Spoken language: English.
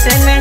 se me